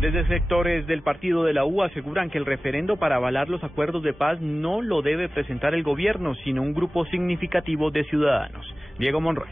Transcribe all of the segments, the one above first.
Desde sectores del partido de la U aseguran que el referendo para avalar los acuerdos de paz no lo debe presentar el gobierno, sino un grupo significativo de ciudadanos. Diego Monroy.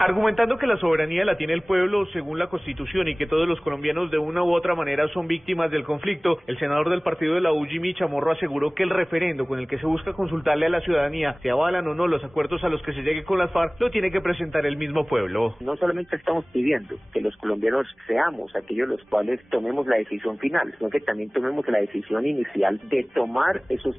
Argumentando que la soberanía la tiene el pueblo según la Constitución y que todos los colombianos de una u otra manera son víctimas del conflicto, el senador del partido de la U, Chamorro, aseguró que el referendo con el que se busca consultarle a la ciudadanía si avalan o no los acuerdos a los que se llegue con las FARC lo tiene que presentar el mismo pueblo. No solamente estamos pidiendo que los colombianos seamos aquellos los cuales tomemos la decisión final, sino que también tomemos la decisión inicial de tomar esos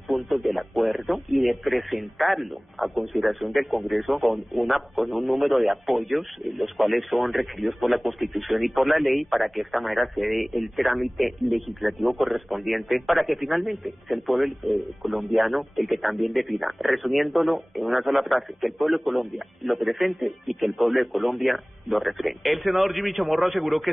puntos del acuerdo y de presentarlo a consideración del Congreso con una con un número de apoyos, eh, los cuales son requeridos por la Constitución y por la ley, para que de esta manera se dé el trámite legislativo correspondiente, para que finalmente sea el pueblo eh, colombiano el que también defina, resumiéndolo en una sola frase, que el pueblo de Colombia lo presente y que el pueblo de Colombia lo refrene. El senador Jimmy Chamorro aseguró que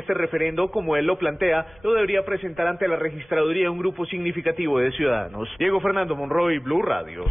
este referendo, como él lo plantea, lo debería presentar ante la registraduría un grupo significativo de ciudadanos. Diego Fernando Monroy, Blue Radio.